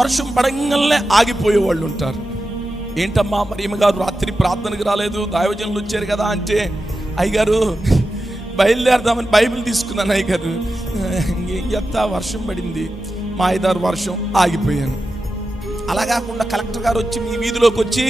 వర్షం పడంగానే ఆగిపోయే వాళ్ళు ఉంటారు. ఏంటమ్మా మరి గారు రాత్రి ప్రార్థనకు రాలేదు దైవజనులు వచ్చారు కదా అంటే అయ్యగారు బయలుదేరదామని బైబిల్ తీసుకున్నాను అయ్యగారు. ఏం చెప్తా వర్షం పడింది మా ఐదారు వర్షం ఆగిపోయాను. అలా కాకుండా కలెక్టర్ గారు వచ్చి మీ వీధిలోకి వచ్చి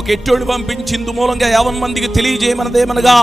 ఒక ఎట్టోడు పంపించి ఇందు మూలంగా యావన్ మందికి తెలియజేయమన్నదేమనగా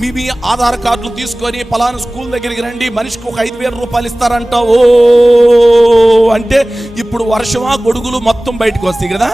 మీ మీ ఆధార్ కార్డులు తీసుకొని పలానా స్కూల్ దగ్గరికి రండి మనిషికి ఒక ఐదు వేల రూపాయలు ఇస్తారంట. ఓ అంటే ఇప్పుడు వర్షమా గొడుగులు మొత్తం బయటకు వస్తాయి కదా?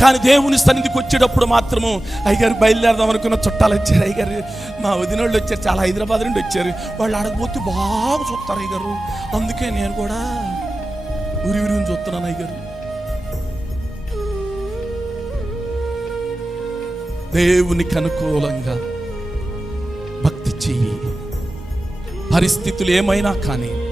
కానీ దేవుని సన్నిధికి వచ్చేటప్పుడు మాత్రము అయ్యగారు బయలుదేరదాం అనుకున్న చుట్టాలు వచ్చారు. అయ్యగారు మా వదిన వాళ్ళు వచ్చారు చాలా హైదరాబాద్ నుండి వచ్చారు. వాళ్ళు ఆడకపోతే బాగా చూస్తారు అయ్యగారు. అందుకే నేను కూడా ఉరి ఉరి చూస్తున్నాను అయ్యగారు. దేవునికి అనుకూలంగా పరిస్థితులు ఏమైనా కానీ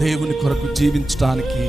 దేవుని కొరకు జీవించడానికి